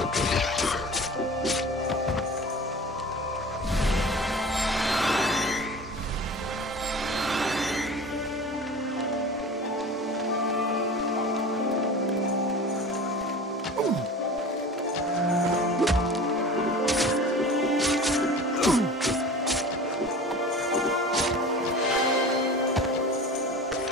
Okay.